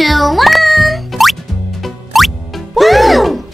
two, one. woo!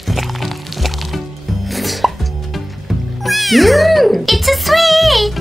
Mm. It's a sweet.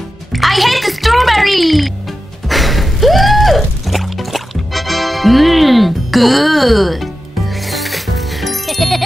I hate the strawberry. Mmm, good.